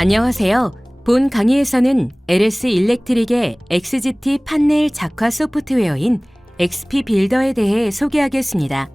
안녕하세요. 본 강의에서는 LS 일렉트릭의 XGT 판넬 작화 소프트웨어인 XP 빌더에 대해 소개하겠습니다.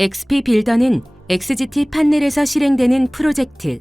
XP 빌더는 XGT 판넬에서 실행되는 프로젝트,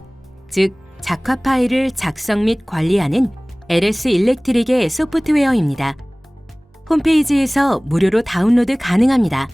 즉 작화 파일을 작성 및 관리하는 LS 일렉트릭의 소프트웨어입니다. 홈페이지에서 무료로 다운로드 가능합니다.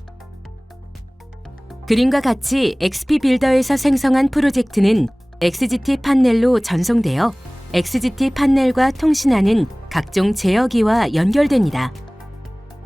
그림과 같이 XP 빌더에서 생성한 프로젝트는 XGT 판넬로 전송되어 XGT 판넬과 통신하는 각종 제어기와 연결됩니다.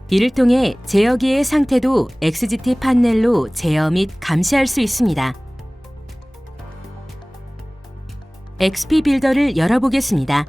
이를 통해 제어기의 상태도 XGT 판넬로 제어 및 감시할 수 있습니다. XP 빌더를 열어보겠습니다.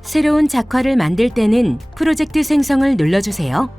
새로운 작화를 만들 때는 프로젝트 생성을 눌러주세요.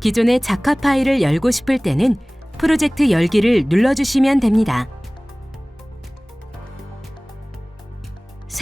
기존의 작화 파일을 열고 싶을 때는 프로젝트 열기를 눌러주시면 됩니다.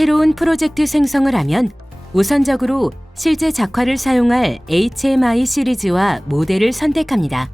새로운 프로젝트 생성을 하면 우선적으로 실제 작화를 사용할 HMI 시리즈와 모델을 선택합니다.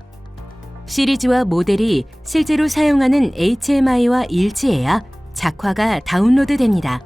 시리즈와 모델이 실제로 사용하는 HMI와 일치해야 작화가 다운로드 됩니다.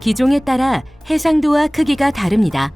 기종에 따라 해상도와 크기가 다릅니다.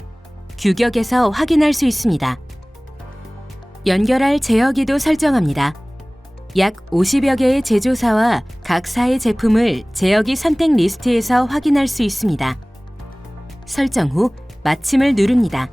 규격에서 확인할 수 있습니다. 연결할 제어기도 설정합니다. 약 50여 개의 제조사와 각 사의 제품을 제어기 선택 리스트에서 확인할 수 있습니다. 설정 후 마침을 누릅니다.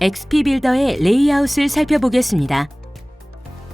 XP 빌더의 레이아웃을 살펴보겠습니다.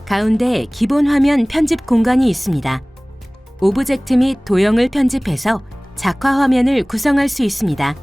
가운데 기본 화면 편집 공간이 있습니다. 오브젝트 및 도형을 편집해서 작화 화면을 구성할 수 있습니다.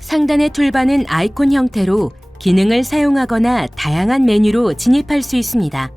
상단의 툴바는 아이콘 형태로 기능을 사용하거나 다양한 메뉴로 진입할 수 있습니다.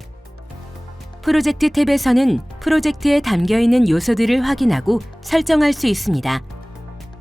프로젝트 탭에서는 프로젝트에 담겨 있는 요소들을 확인하고 설정할 수 있습니다.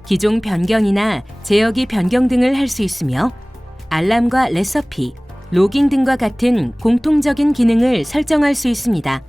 기종 변경이나 제어기 변경 등을 할 수 있으며 알람과 레서피, 로깅 등과 같은 공통적인 기능을 설정할 수 있습니다.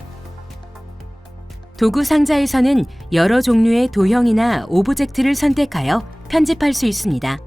도구 상자에서는 여러 종류의 도형이나 오브젝트를 선택하여 편집할 수 있습니다.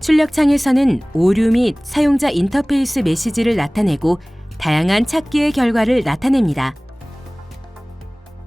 출력창에서는 오류 및 사용자 인터페이스 메시지를 나타내고 다양한 찾기의 결과를 나타냅니다.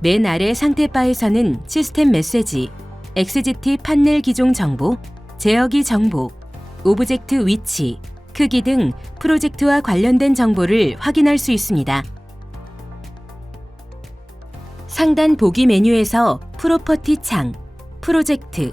맨 아래 상태 바에서는 시스템 메시지, XGT 판넬 기종 정보, 제어기 정보, 오브젝트 위치, 크기 등 프로젝트와 관련된 정보를 확인할 수 있습니다. 상단 보기 메뉴에서 프로퍼티 창, 프로젝트,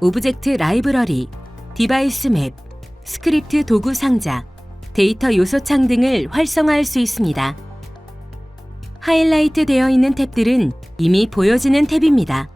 오브젝트 라이브러리, 디바이스 맵, 스크립트 도구 상자, 데이터 요소 창 등을 활성화할 수 있습니다. 하이라이트 되어 있는 탭들은 이미 보여지는 탭입니다.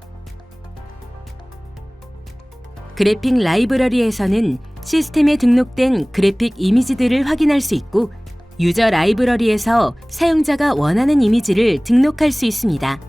그래픽 라이브러리에서는 시스템에 등록된 그래픽 이미지들을 확인할 수 있고 유저 라이브러리에서 사용자가 원하는 이미지를 등록할 수 있습니다.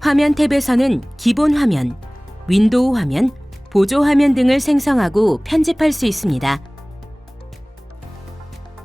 화면 탭에서는 기본 화면, 윈도우 화면, 보조 화면 등을 생성하고 편집할 수 있습니다.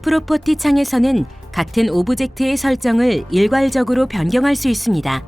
프로퍼티 창에서는 같은 오브젝트의 설정을 일괄적으로 변경할 수 있습니다.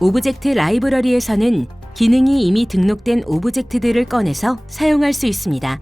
오브젝트 라이브러리에서는 기능이 이미 등록된 오브젝트들을 꺼내서 사용할 수 있습니다.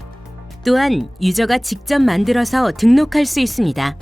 또한 유저가 직접 만들어서 등록할 수 있습니다.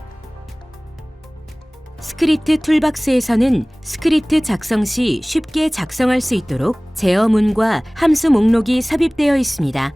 스크립트 툴박스에서는 스크립트 작성 시 쉽게 작성할 수 있도록 제어문과 함수 목록이 삽입되어 있습니다.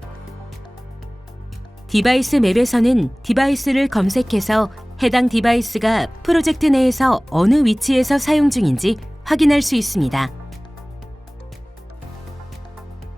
디바이스 맵에서는 디바이스를 검색해서 해당 디바이스가 프로젝트 내에서 어느 위치에서 사용 중인지 확인할 수 있습니다.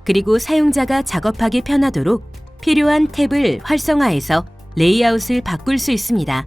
그리고 사용자가 작업하기 편하도록 필요한 탭을 활성화해서 레이아웃을 바꿀 수 있습니다.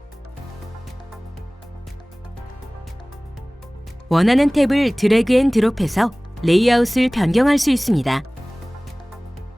원하는 탭을 드래그 앤 드롭해서 레이아웃을 변경할 수 있습니다.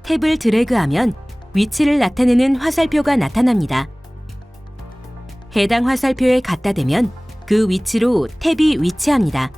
탭을 드래그하면 위치를 나타내는 화살표가 나타납니다. 해당 화살표에 갖다 대면 그 위치로 탭이 위치합니다.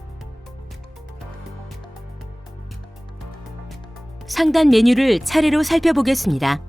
상단 메뉴를 차례로 살펴보겠습니다.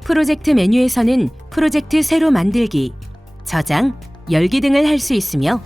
프로젝트 메뉴에서는 프로젝트 새로 만들기, 저장, 열기 등을 할 수 있으며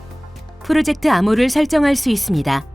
프로젝트 암호를 설정할 수 있습니다.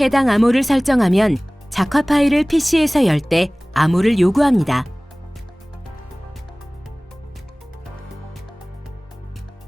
해당 암호를 설정하면 작화 파일을 PC에서 열 때 암호를 요구합니다.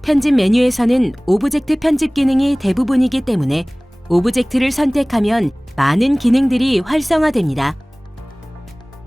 편집 메뉴에서는 오브젝트 편집 기능이 대부분이기 때문에 오브젝트를 선택하면 많은 기능들이 활성화됩니다.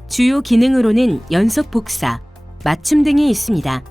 주요 기능으로는 연속 복사, 맞춤 등이 있습니다.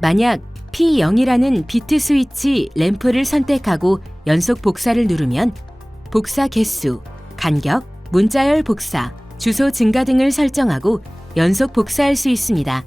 만약 P0이라는 비트 스위치 램프를 선택하고 연속 복사를 누르면 복사 개수, 간격, 문자열 복사, 주소 증가 등을 설정하고 연속 복사할 수 있습니다.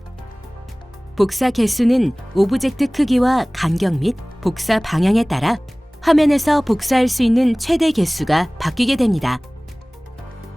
복사 개수는 오브젝트 크기와 간격 및 복사 방향에 따라 화면에서 복사할 수 있는 최대 개수가 바뀌게 됩니다.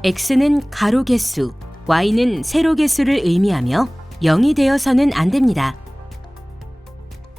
X는 가로 개수, Y는 세로 개수를 의미하며 0이 되어서는 안 됩니다.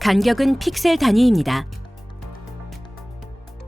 간격은 픽셀 단위입니다.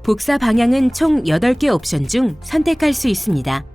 복사 방향은 총 8개 옵션 중 선택할 수 있습니다.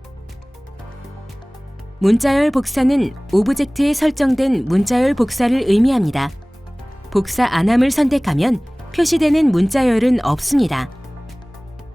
문자열 복사는 오브젝트에 설정된 문자열 복사를 의미합니다. 복사 안함을 선택하면 표시되는 문자열은 없습니다.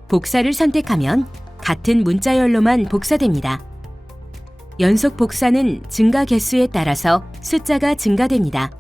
복사를 선택하면 같은 문자열로만 복사됩니다. 연속 복사는 증가 개수에 따라서 숫자가 증가됩니다.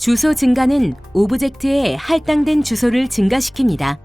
주소 증가는 오브젝트에 할당된 주소를 증가시킵니다.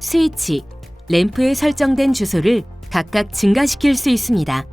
스위치, 램프에 설정된 주소를 각각 증가시킬 수 있습니다.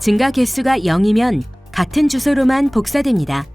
증가 개수가 0이면 같은 주소로만 복사됩니다.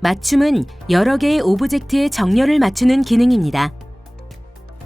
맞춤은 여러 개의 오브젝트의 정렬을 맞추는 기능입니다.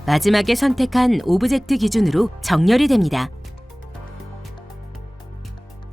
마지막에 선택한 오브젝트 기준으로 정렬이 됩니다.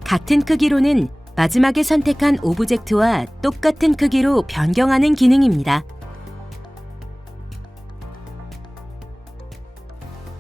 같은 크기로는 마지막에 선택한 오브젝트와 똑같은 크기로 변경하는 기능입니다.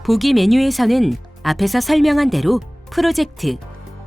보기 메뉴에서는 앞에서 설명한 대로 프로젝트,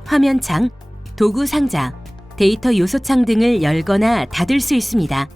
화면창, 도구 상자, 데이터 요소창 등을 열거나 닫을 수 있습니다.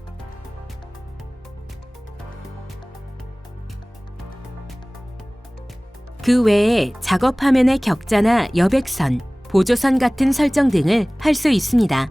그 외에 작업 화면의 격자나 여백선, 보조선 같은 설정 등을 할 수 있습니다.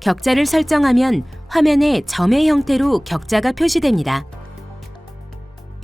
격자를 설정하면 화면에 점의 형태로 격자가 표시됩니다.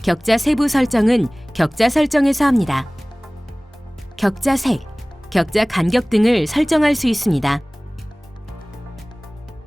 격자 세부 설정은 격자 설정에서 합니다. 격자 색, 격자 간격 등을 설정할 수 있습니다.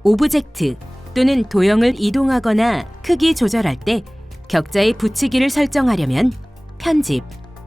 오브젝트 또는 도형을 이동하거나 크기 조절할 때 격자의 붙이기를 설정하려면 편집,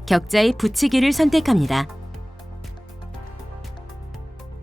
격자의 붙이기를 선택합니다.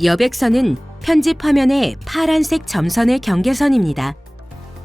여백선은 편집 화면의 파란색 점선의 경계선입니다.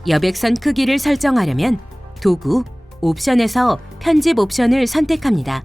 여백선 크기를 설정하려면 도구, 옵션에서 편집 옵션을 선택합니다.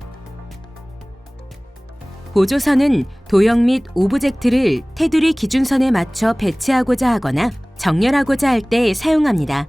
보조선은 도형 및 오브젝트를 테두리 기준선에 맞춰 배치하고자 하거나 정렬하고자 할 때 사용합니다.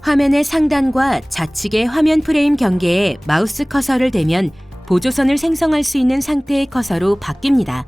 화면의 상단과 좌측의 화면 프레임 경계에 마우스 커서를 대면 보조선을 생성할 수 있는 상태의 커서로 바뀝니다.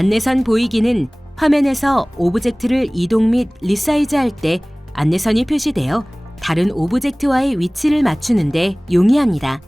안내선 보이기는 화면에서 오브젝트를 이동 및 리사이즈 할 때 안내선이 표시되어 다른 오브젝트와의 위치를 맞추는데 용이합니다.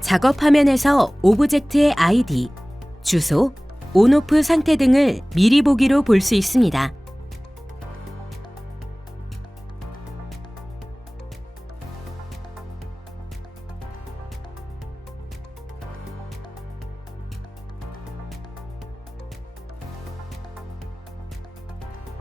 작업 화면에서 오브젝트의 아이디, 주소, 온오프 상태 등을 미리 보기로 볼 수 있습니다.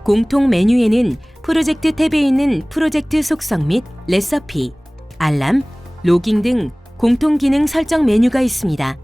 공통 메뉴에는 프로젝트 탭에 있는 프로젝트 속성 및 레서피, 알람, 로깅 등 공통 기능 설정 메뉴가 있습니다.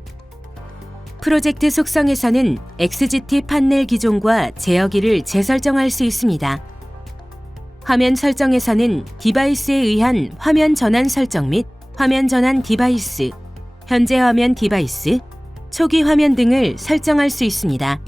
프로젝트 속성에서는 XGT 판넬 기종과 제어기를 재설정할 수 있습니다. 화면 설정에서는 디바이스에 의한 화면 전환 설정 및 화면 전환 디바이스, 현재 화면 디바이스, 초기 화면 등을 설정할 수 있습니다.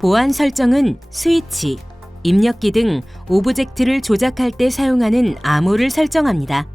보안 설정은 스위치, 입력기 등 오브젝트를 조작할 때 사용하는 암호를 설정합니다.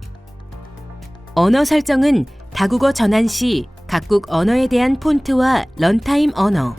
언어 설정은 다국어 전환 시 각국 언어에 대한 폰트와 런타임 언어,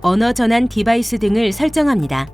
언어 전환 디바이스 등을 설정합니다.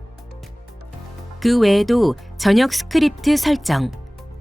그 외에도 전역 스크립트 설정,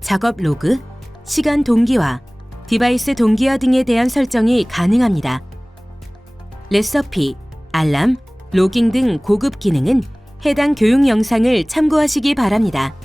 작업 로그, 시간 동기화, 디바이스 동기화 등에 대한 설정이 가능합니다. 레서피, 알람, 로깅 등 고급 기능은 해당 교육 영상을 참고하시기 바랍니다.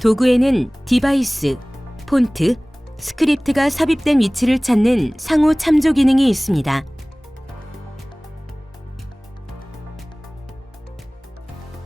도구에는 디바이스, 폰트, 스크립트가 삽입된 위치를 찾는 상호 참조 기능이 있습니다.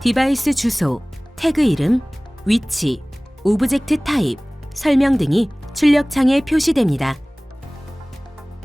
디바이스 주소, 태그 이름, 위치, 오브젝트 타입, 설명 등이 출력창에 표시됩니다.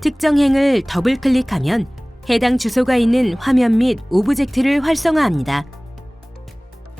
특정 행을 더블 클릭하면 해당 주소가 있는 화면 및 오브젝트를 활성화합니다.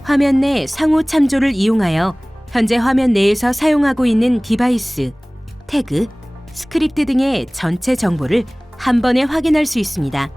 화면 내 상호 참조를 이용하여 현재 화면 내에서 사용하고 있는 디바이스, 태그, 스크립트 등의 전체 정보를 한 번에 확인할 수 있습니다.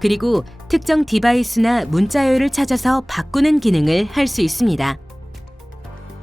그리고 특정 디바이스나 문자열을 찾아서 바꾸는 기능을 할 수 있습니다.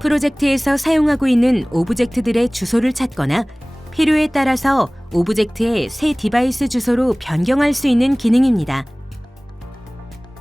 프로젝트에서 사용하고 있는 오브젝트들의 주소를 찾거나 필요에 따라서 오브젝트의 새 디바이스 주소로 변경할 수 있는 기능입니다.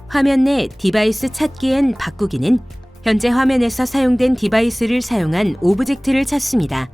화면 내 디바이스 찾기엔 바꾸기는 현재 화면에서 사용된 디바이스를 사용한 오브젝트를 찾습니다.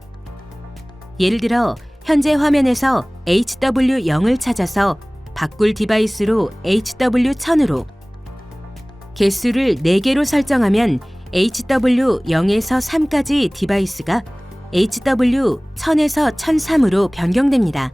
예를 들어 현재 화면에서 HW0을 찾아서 바꿀 디바이스로 HW1000으로 개수를 4개로 설정하면 HW0에서 3까지 디바이스가 HW1000에서 1003으로 변경됩니다.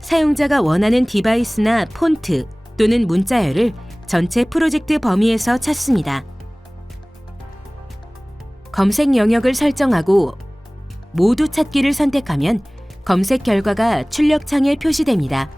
사용자가 원하는 디바이스나 폰트 또는 문자열을 전체 프로젝트 범위에서 찾습니다. 검색 영역을 설정하고 모두 찾기를 선택하면 검색 결과가 출력창에 표시됩니다.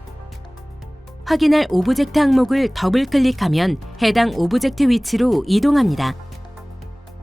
확인할 오브젝트 항목을 더블 클릭하면 해당 오브젝트 위치로 이동합니다.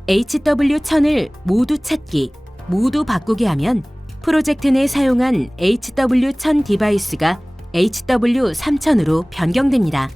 HW1000을 모두 찾기, 모두 바꾸기 하면 프로젝트 내 사용한 HW1000 디바이스가 HW3000으로 변경됩니다.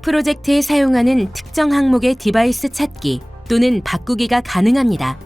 프로젝트에 사용하는 특정 항목의 디바이스 찾기 또는 바꾸기가 가능합니다.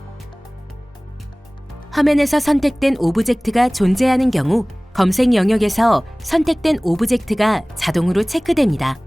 화면에서 선택된 오브젝트가 존재하는 경우 검색 영역에서 선택된 오브젝트가 자동으로 체크됩니다.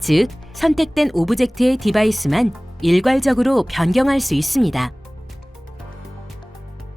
즉, 선택된 오브젝트의 디바이스만 일괄적으로 변경할 수 있습니다.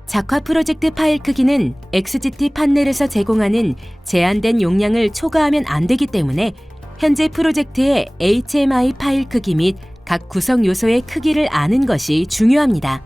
작화 프로젝트 파일 크기는 XGT 판넬에서 제공하는 제한된 용량을 초과하면 안 되기 때문에 현재 프로젝트의 HMI 파일 크기 및 각 구성 요소의 크기를 아는 것이 중요합니다.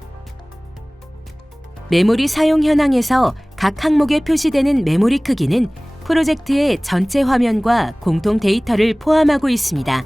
메모리 사용 현황에서 각 항목에 표시되는 메모리 크기는 프로젝트의 전체 화면과 공통 데이터를 포함하고 있습니다.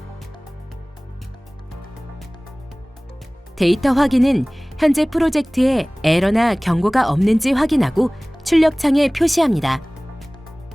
데이터 확인은 현재 프로젝트에 에러나 경고가 없는지 확인하고 출력창에 표시합니다.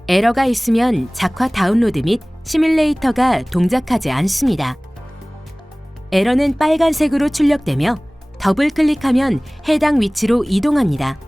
에러가 있으면 작화 다운로드 및 시뮬레이터가 동작하지 않습니다. 에러는 빨간색으로 출력되며 더블 클릭하면 해당 위치로 이동합니다.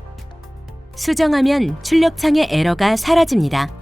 수정하면 출력창의 에러가 사라집니다.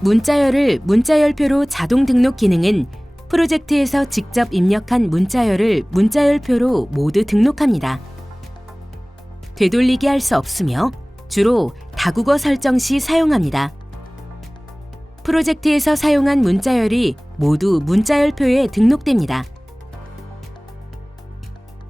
문자열을 문자열표로 자동 등록 기능은 프로젝트에서 직접 입력한 문자열을 문자열표로 모두 등록합니다. 되돌리기 할 수 없으며 주로 다국어 설정 시 사용합니다. 프로젝트에서 사용한 문자열이 모두 문자열표에 등록됩니다.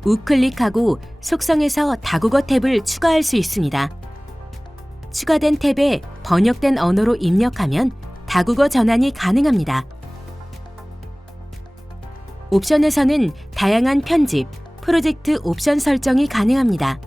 우클릭하고 속성에서 다국어 탭을 추가할 수 있습니다. 추가된 탭에 번역된 언어로 입력하면 다국어 전환이 가능합니다. 옵션에서는 다양한 편집, 프로젝트 옵션 설정이 가능합니다.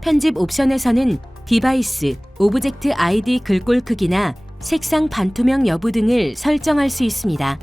편집 옵션에서는 디바이스, 오브젝트 아이디 글꼴 크기나 색상 반투명 여부 등을 설정할 수 있습니다.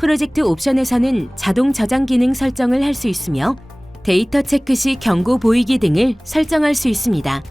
프로젝트 옵션에서는 자동 저장 기능 설정을 할 수 있으며 데이터 체크 시 경고 보이기 등을 설정할 수 있습니다.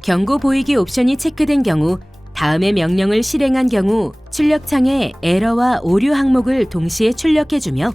경고 보이기 옵션이 체크된 경우 다음의 명령을 실행한 경우 출력창에 에러와 오류 항목을 동시에 출력해주며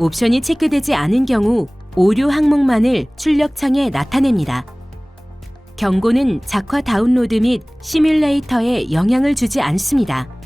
옵션이 체크되지 않은 경우 오류 항목만을 출력창에 나타냅니다. 경고는 작화 다운로드 및 시뮬레이터에 영향을 주지 않습니다.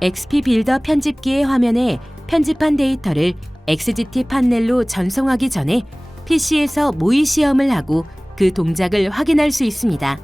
XP 빌더 편집기의 화면에 편집한 데이터를 XGT 판넬로 전송하기 전에 PC에서 모의 시험을 하고 그 동작을 확인할 수 있습니다.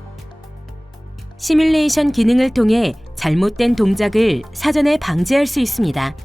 시뮬레이션 기능을 통해 잘못된 동작을 사전에 방지할 수 있습니다.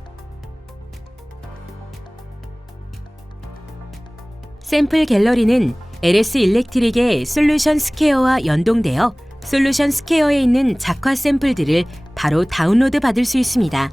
샘플 갤러리는 LS 일렉트릭의 솔루션 스퀘어와 연동되어 솔루션 스퀘어에 있는 작화 샘플들을 바로 다운로드 받을 수 있습니다.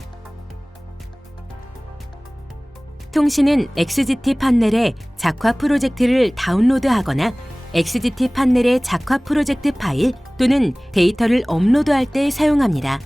통신은 XGT 판넬에 작화 프로젝트를 다운로드하거나 XGT 판넬의 작화 프로젝트 파일 또는 데이터를 업로드할 때 사용합니다.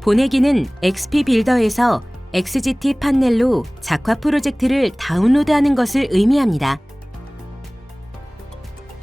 보내기는 XP 빌더에서 XGT 판넬로 작화 프로젝트를 다운로드하는 것을 의미합니다.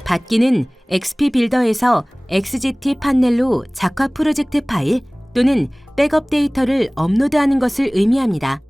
받기는 XP 빌더에서 XGT 판넬로 작화 프로젝트 파일 또는 백업 데이터를 업로드하는 것을 의미합니다.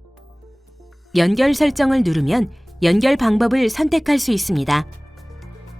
연결 설정을 누르면 연결 방법을 선택할 수 있습니다.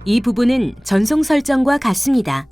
이 부분은 전송 설정과 같습니다.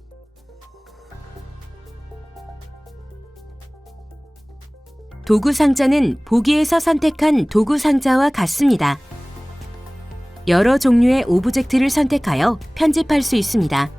도구 상자는 보기에서 선택한 도구 상자와 같습니다. 여러 종류의 오브젝트를 선택하여 편집할 수 있습니다.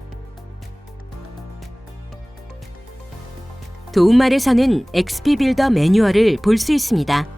도움말에서는 XP 빌더 매뉴얼을 볼 수 있습니다.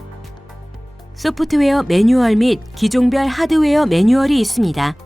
소프트웨어 매뉴얼 및 기종별 하드웨어 매뉴얼이 있습니다.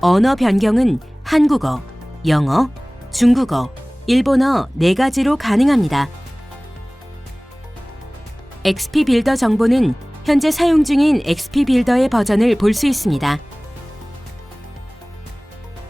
언어 변경은 한국어, 영어, 중국어, 일본어 네 가지로 가능합니다. XP 빌더 정보는 현재 사용 중인 XP 빌더의 버전을 볼 수 있습니다.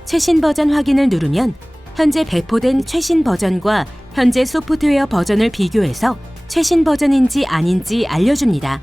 최신 버전 확인을 누르면 현재 배포된 최신 버전과 현재 소프트웨어 버전을 비교해서 최신 버전인지 아닌지 알려줍니다.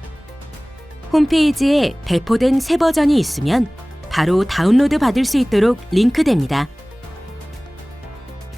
홈페이지에 배포된 새 버전이 있으면 바로 다운로드 받을 수 있도록 링크됩니다.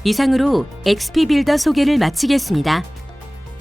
이상으로 XP 빌더 소개를 마치겠습니다.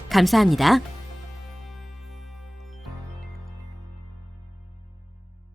감사합니다.